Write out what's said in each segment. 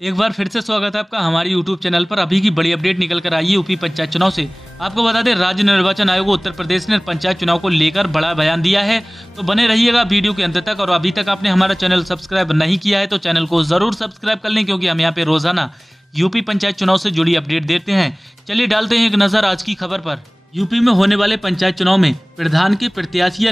एक बार फिर से स्वागत है आपका हमारे YouTube चैनल पर। अभी की बड़ी अपडेट निकल कर आई है यूपी पंचायत चुनाव से। आपको बता दें, राज्य निर्वाचन आयोग उत्तर प्रदेश ने पंचायत चुनाव को लेकर बड़ा बयान दिया है। तो बने रहिएगा वीडियो के अंत तक और अभी तक आपने हमारा चैनल सब्सक्राइब नहीं किया है तो चैनल को ज़रूर सब्सक्राइब कर लें क्योंकि हम यहाँ पे रोज़ाना यूपी पंचायत चुनाव से जुड़ी अपडेट देते हैं। चलिए डालते हैं एक नज़र आज की खबर पर। यूपी में होने वाले पंचायत चुनाव में प्रधान के प्रत्याशी या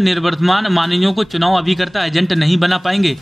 निर्वर्तमान माननीयों को चुनाव अभिकर्ता एजेंट नहीं बना पाएँगे।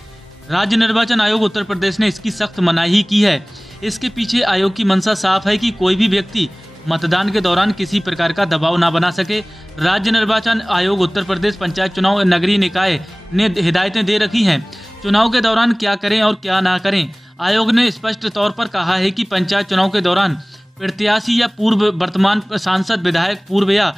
राज्य निर्वाचन आयोग उत्तर प्रदेश ने इसकी सख्त मनाही की है। इसके पीछे आयोग की मंशा साफ़ है कि कोई भी व्यक्ति मतदान के दौरान किसी प्रकार का दबाव ना बना सके। राज्य निर्वाचन आयोग उत्तर प्रदेश पंचायत चुनाव नगरीय निकाय ने हिदायतें दे रखी हैं। चुनाव के दौरान क्या करें और क्या ना करें, आयोग ने स्पष्ट तौर पर कहा है कि पंचायत चुनाव के दौरान प्रत्याशी या पूर्व वर्तमान सांसद, विधायक, पूर्व या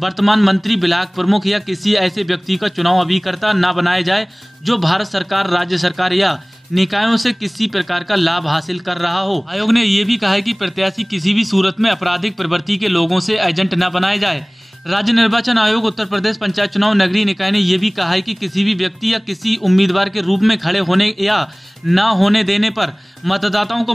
वर्तमान मंत्री ब्लाक प्रमुख या किसी ऐसे व्यक्ति का चुनाव अभिकर्ता न बनाया जाए, जो भारत सरकार, राज्य सरकार या निकायों से किसी प्रकार का लाभ हासिल कर रहा हो। आयोग ने ये भी कहा है कि प्रत्याशी किसी भी सूरत में आपराधिक प्रवृत्ति के लोगों से एजेंट न बनाए जाए। राज्य निर्वाचन आयोग, उत्तर प्रदेश पंचायत चुनाव, नगरीय निकाय ने यह भी कहा है कि किसी भी व्यक्ति या किसी उम्मीदवार के रूप में खड़े होने या न होने देने पर मतदाताओं को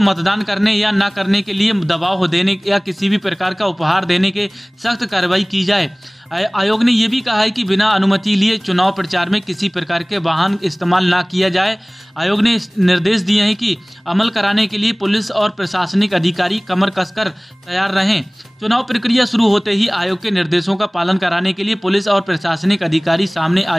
मतदान करने या न करने के लिए दबाव देने या किसी भी प्रकार का उपहार देने के सख्त कार्रवाई की जाए। आयोग ने यह भी कहा है कि बिना अनुमति लिए चुनाव प्रचार में किसी प्रकार के वाहन इस्तेमाल ना किया जाए। आयोग ने निर्देश दिए हैं कि अमल कराने के लिए पुलिस और प्रशासनिक अधिकारी कमर कसकर तैयार रहें। चुनाव प्रक्रिया शुरू होते ही आयोग के निर्देशों का पालन कराने के लिए पुलिस और प्रशासनिक अधिकारी सामने आ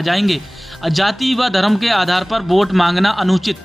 जाएँगे। जाति व धर्म के आधार पर वोट मांगना अनुचित।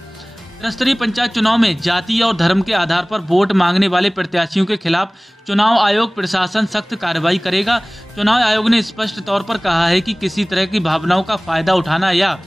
त्रिस्तरीय पंचायत चुनाव में जाति और धर्म के आधार पर वोट मांगने वाले प्रत्याशियों के खिलाफ चुनाव आयोग प्रशासन सख्त कार्रवाई करेगा। चुनाव आयोग ने स्पष्ट तौर पर कहा है कि किसी तरह की भावनाओं का फ़ायदा उठाना या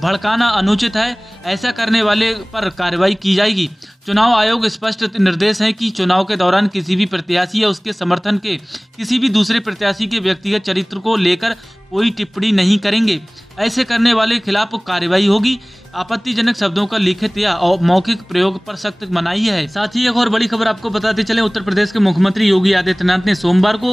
भड़काना अनुचित है। ऐसा करने वाले पर कार्रवाई की जाएगी। चुनाव आयोग स्पष्ट निर्देश है कि चुनाव के दौरान किसी भी प्रत्याशी या उसके समर्थन के किसी भी दूसरे प्रत्याशी के व्यक्तिगत चरित्र को लेकर कोई टिप्पणी नहीं करेंगे। ऐसे करने वाले खिलाफ कार्रवाई होगी। आपत्तिजनक शब्दों का लिखित या मौखिक प्रयोग पर सख्त मनाही है। साथ ही एक और बड़ी खबर आपको बताते चले, उत्तर प्रदेश के मुख्यमंत्री योगी आदित्यनाथ ने सोमवार को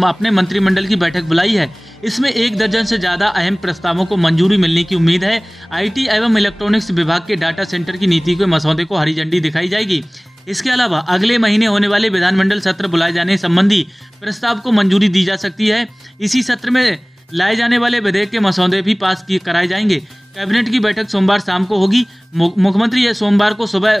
अपने मंत्रिमंडल की बैठक बुलाई है। इसमें एक दर्जन से ज़्यादा अहम प्रस्तावों को मंजूरी मिलने की उम्मीद है। आईटी एवं इलेक्ट्रॉनिक्स विभाग के डाटा सेंटर की नीति के मसौदे को हरी झंडी दिखाई जाएगी। इसके अलावा अगले महीने होने वाले विधानमंडल सत्र बुलाए जाने संबंधी प्रस्ताव को मंजूरी दी जा सकती है। इसी सत्र में लाए जाने वाले विधेयक के मसौदे भी पास कराए जाएँगे। कैबिनेट की बैठक सोमवार शाम को होगी। मुख्यमंत्री यह सोमवार को सुबह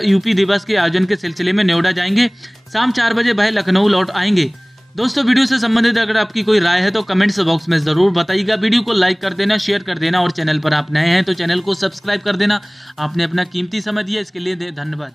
यूपी दिवस के आयोजन के सिलसिले में नोएडा जाएँगे। शाम चार बजे वह लखनऊ लौट आएँगे। दोस्तों, वीडियो से संबंधित अगर आपकी कोई राय है तो कमेंट्स बॉक्स में ज़रूर बताइएगा। वीडियो को लाइक कर देना, शेयर कर देना और चैनल पर आप नए हैं तो चैनल को सब्सक्राइब कर देना। आपने अपना कीमती समय दिया, इसके लिए धन्यवाद।